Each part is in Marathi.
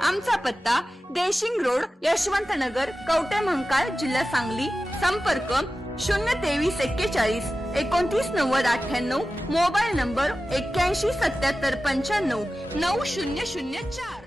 आमचा पत्ता देशिंग रोड यशवंत नगर कवटे महंकाळ जिल्हा सांगली. संपर्क शून्य तेवीस एक्केचाळीस एकोणतीस नव्वद अठ्ठ्याण्णव. मोबाईल नंबर एक्क्याऐंशी सत्याहत्तर पंच्याण्णव नऊ शून्य शून्य चार.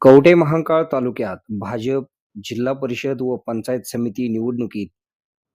कवटे महांकाळ तालुक्यात भाजप जिल्हा परिषद व पंचायत समिती निवडणुकीत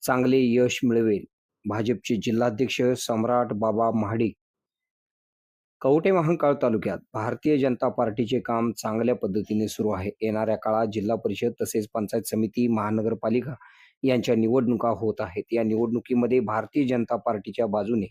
चांगले यश मिळवेल. भाजपचे जिल्हाध्यक्ष सम्राट बाबा महाडिक कवटे महांकाळ तालुक्यात भारतीय जनता पार्टीचे काम चांगल्या पद्धतीने सुरू आहे. येणाऱ्या काळात जिल्हा परिषद तसेच पंचायत समिती महानगरपालिका यांच्या निवडणुका होत आहेत. या निवडणुकीमध्ये भारतीय जनता पार्टीच्या बाजूने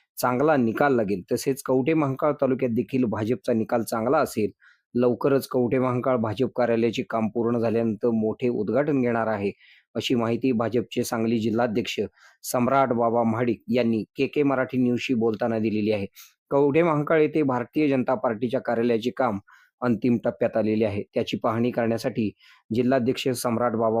चांगला निकाल लागेल. तसेच कवटे महांकाळ तालुक्यात देखील भाजपचा निकाल चांगला असेल लवकरच कवठे महांकाळ भाजप कार्यालयाचे काम पूर्ण झाल्यानंतर मोठे उद्घाटन घेणार आहे अशी माहिती भाजपचे सांगली जिल्हाध्यक्ष सम्राट बाबा महाडिक यांनी के के मराठी न्यूजशी बोलताना दिलेली आहे. कवठे महाकाळ येथे भारतीय जनता पार्टीच्या कार्यालयाचे काम अंतिम टप्प्यात आलेले आहे. त्याची पाहणी करण्यासाठी जिल्हाध्यक्ष सम्राट बाबा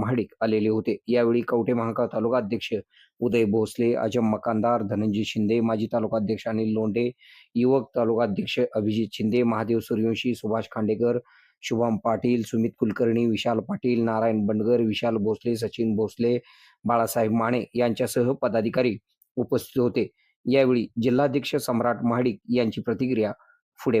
महाडिक आलेले होते. यावेळी कवठे महाकाळ तालुका अध्यक्ष उदय भोसले अजम मकानदार धनंजय शिंदे माजी तालुकाध्यक्ष अनिल लोंढे युवक तालुकाध्यक्ष अभिजित शिंदे महादेव सूर्यवंशी सुभाष खांडेकर शुभम पाटील सुमित कुलकर्णी विशाल पाटील नारायण बंडगर विशाल भोसले सचिन भोसले बाळासाहेब माने यांच्यासह पदाधिकारी उपस्थित होते. यावेळी जिल्हाध्यक्ष सम्राट महाडिक यांची प्रतिक्रिया पुढे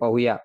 पाहूया.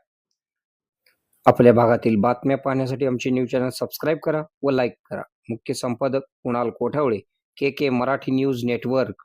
आपल्या भागातील बातम्या पाहण्यासाठी आमचे न्यूज चॅनल सबस्क्राईब करा व लाईक करा. मुख्य संपादक Kunal Kothawale K K Marathi news network.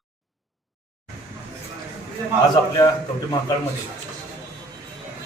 आज आपल्या कवटे महाकाळमध्ये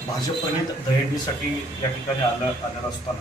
भाजप प्रणित दहीहंडीसाठी या ठिकाणी आला आलेला असताना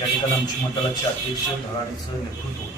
या ठिकाणी आमची मंडळाचे अध्यक्ष धडाडीचं नेतृत्व होतं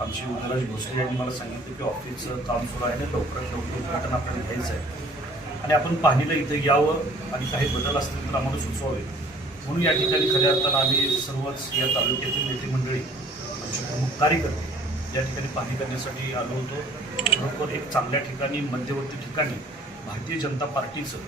आमची उदयराज भोसले यांनी मला सांगितलं की ऑफिसचं काम सुरू आहे आणि लवकरात लवकर उद्घाटन आपल्याला घ्यायचं आहे. आणि आपण पाहणीला इथं यावं आणि काही बदल असतील तर आम्हाला सुचवावे. म्हणून या ठिकाणी खऱ्या अर्थानं आम्ही सर्वच या तालुक्यातील नेते मंडळी आमचे प्रमुख कार्यकर्ते या ठिकाणी पाहणी करण्यासाठी आलो होतो. खरोखर एक चांगल्या ठिकाणी मध्यवर्ती ठिकाणी भारतीय जनता पार्टीचं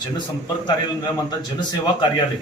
जनसंपर्क कार्यालय न म्हणता जनसेवा कार्यालय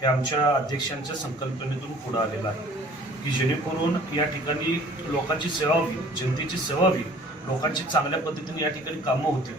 हे आमच्या अध्यक्षांच्या संकल्पनेतून पुढं आलेलं आहे. की जेणेकरून या ठिकाणी लोकांची सेवा होईल जनतेची सेवा होईल लोकांची चांगल्या पद्धतीने या ठिकाणी कामं होतील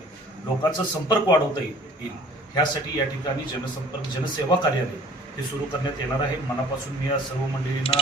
लोकांचा संपर्क वाढवता येईल ह्यासाठी या ठिकाणी जनसंपर्क जनसेवा कार्यालय हे सुरू करण्यात येणार आहे. मनापासून मी या सर्व मंडळींना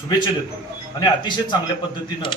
शुभेच्छा देतो. आणि अतिशय चांगल्या पद्धतीनं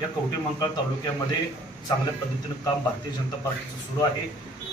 या कवठे तालुक्यामध्ये चांगल्या पद्धतीनं काम भारतीय जनता पार्टीचं सुरू आहे.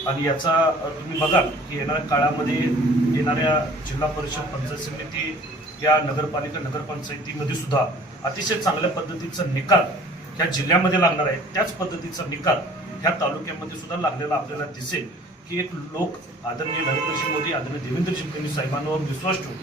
आणि याचा तुम्ही बघाल की येणाऱ्या काळामध्ये येणाऱ्या जिल्हा परिषद पंचायत समिती या नगरपालिका नगरपंचायतीमध्ये सुद्धा अतिशय चांगल्या पद्धतीचा निकाल ह्या जिल्ह्यामध्ये लागणार आहे. त्याच पद्धतीचा निकाल ह्या तालुक्यामध्ये सुद्धा लागलेला आपल्याला दिसेल की एक लोक आदरणीय नरेंद्रजी मोदी आदरणीय देवेंद्रजी फडणवीस साहेबांवर विश्वास ठेवून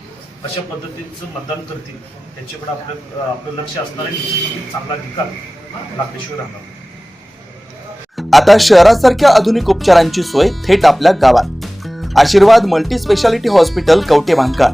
अशा पद्धतीचं मतदान करतील. त्याच्याकडे आपलं आपलं लक्ष असणार आहे. चांगला निकाल लागल्याशिवाय राहणार आता शहरासारख्या आधुनिक उपचारांची सोय थेट आपल्या गावात. Ashirwad multi speciality hospital Kavathe Mahankal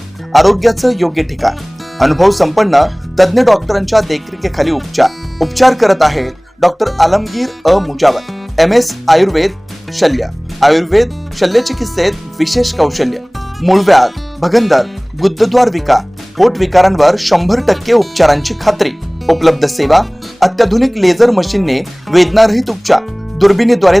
आरोग्याचं योग्य ठिकाण. अनुभव संपन्न तज्ञ डॉक्टरांच्या देखरेखीखाली उपचार. उपचार करत आहेत डॉक्टर आलमगीर अ. मुजावर एम एस आयुर्वेद शल्य. आयुर्वेद शल्य चिकित्सेत विशेष कौशल्य. मूळव्याध भगंदर गुद्धद्वार विकार पोट विकारांवर शंभर टक्के उपचारांची खात्री. उपलब्ध सेवा अत्याधुनिक लेझर मशीनने वेदनारहित उपचार दुर्बिणीद्वारे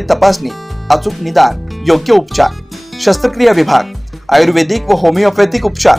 तपासणी अचूक निदान योग्य उपचार. शस्त्रक्रिया विभाग आयुर्वेदिक व होमिओपॅथिक उपचार